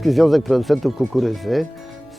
Polski Związek Producentów Kukurydzy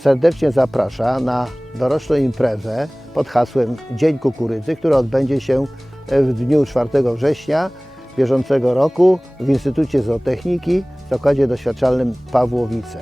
serdecznie zaprasza na doroczną imprezę pod hasłem Dzień Kukurydzy, która odbędzie się w dniu 4 września bieżącego roku w Instytucie Zootechniki w Zakładzie Doświadczalnym Pawłowice.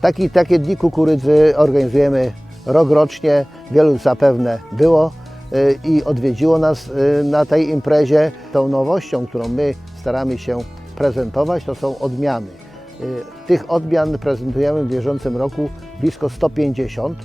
Taki, takie dni kukurydzy organizujemy rok rocznie. Wielu zapewne było y, i odwiedziło nas na tej imprezie. Tą nowością, którą my staramy się prezentować, to są odmiany. Y, Tych odmian prezentujemy w bieżącym roku blisko 150.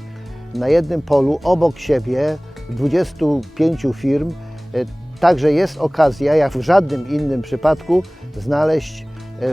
Na jednym polu obok siebie 25 firm. Y, Także jest okazja, jak w żadnym innym przypadku, znaleźć m-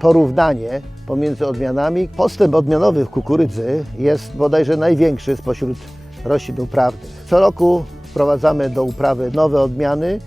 porównanie pomiędzy odmianami. Postęp odmianowy w kukurydzy jest bodajże największy spośród roślin uprawnych. Co roku wprowadzamy do uprawy nowe odmiany,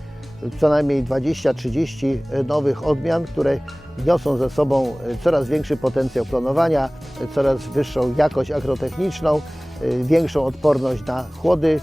co najmniej 20-30 nowych odmian, które niosą ze sobą coraz większy potencjał klonowania, coraz wyższą jakość agrotechniczną, e, większą odporność na chłody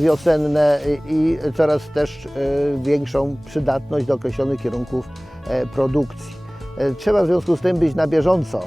wiosenne i coraz też e, większą przydatność do określonych kierunków e, produkcji. E, Trzeba w związku z tym być na bieżąco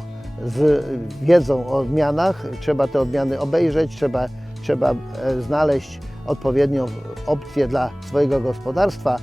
z wiedzą o odmianach, trzeba te odmiany obejrzeć, trzeba, trzeba e, znaleźć odpowiednią opcję dla swojego gospodarstwa,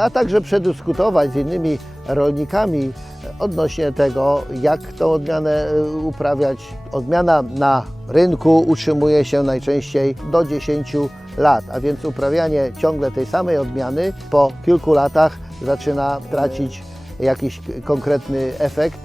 a także przedyskutować z innymi rolnikami e, odnośnie tego, jak tą odmianę e, uprawiać. Odmiana na rynku utrzymuje się najczęściej do 10 lat, a więc uprawianie ciągle tej samej odmiany po kilku latach zaczyna tracić jakiś konkretny efekt.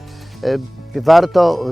E, Warto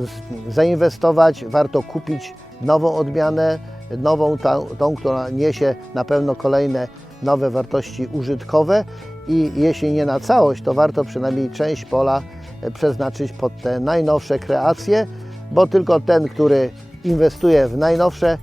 zainwestować, warto kupić nową odmianę, nową tą, tą, która niesie na pewno kolejne nowe wartości użytkowe i jeśli nie na całość, to warto przynajmniej część pola e, przeznaczyć pod te najnowsze kreacje, bo tylko ten, który inwestuje w najnowsze e,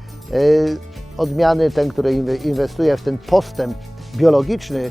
odmiany, ten, który inwe- inwestuje w ten postęp biologiczny,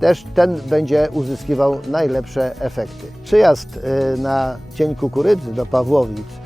też ten będzie uzyskiwał najlepsze efekty. Przyjazd e, na Dzień Kukurydzy do Pawłowic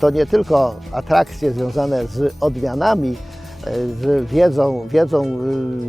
to nie tylko atrakcje związane z odmianami, e, z wiedzą, wiedzą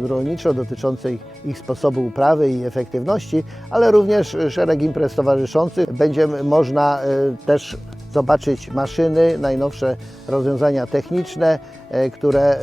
y, rolniczą dotyczącej ich sposobu uprawy i efektywności, ale również szereg imprez towarzyszących. Będzie można e, też zobaczyć maszyny, najnowsze rozwiązania techniczne, e, które e,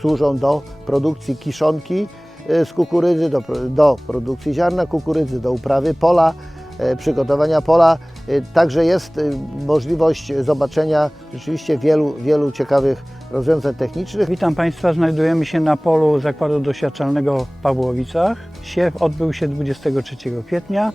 służą do produkcji kiszonki e, z kukurydzy, do, do produkcji ziarna kukurydzy, do uprawy pola, e, przygotowania pola. E, Także jest e, możliwość zobaczenia rzeczywiście wielu, wielu ciekawych rozwiązań technicznych. Witam Państwa, znajdujemy się na polu Zakładu Doświadczalnego w Pawłowicach. Siew odbył się 23 kwietnia.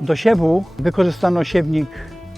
Do siewu wykorzystano siewnik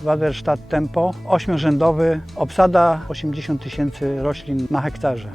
Waderstadt Tempo, ośmiorzędowy, obsada 80 tysięcy roślin na hektarze.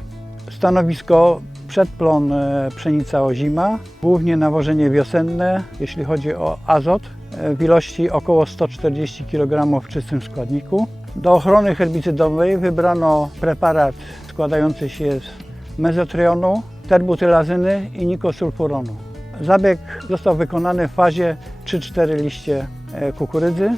Stanowisko przedplon e, pszenica ozima, głównie nawożenie wiosenne, jeśli chodzi o azot, e, w ilości około 140 kg w czystym składniku. Do ochrony herbicydowej wybrano preparat składający się z mezotryonu, terbutylazyny i nikosulfuronu. Zabieg został wykonany w fazie 3-4 liście e, kukurydzy.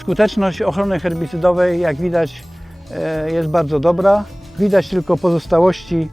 Skuteczność ochrony herbicydowej, jak widać, jest bardzo dobra. Widać tylko pozostałości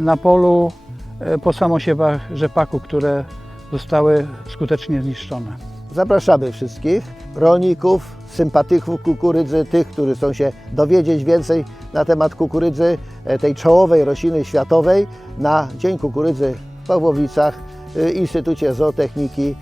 na polu e, po samosiewach rzepaku, które zostały skutecznie zniszczone. Zapraszamy wszystkich rolników, sympatyków kukurydzy, tych, którzy chcą się dowiedzieć więcej na temat kukurydzy, e, tej czołowej rośliny światowej, na Dzień Kukurydzy w Pawłowicach, y, Instytucie Zootechniki.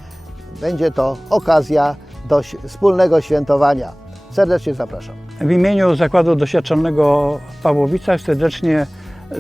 Będzie to okazja do wspólnego świętowania. Serdecznie zapraszam. W imieniu Zakładu Doświadczalnego w Pawłowicach serdecznie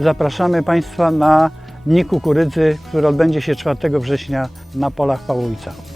zapraszamy Państwa na Dni Kukurydzy, który odbędzie się 4 września na polach w Pawłowicach.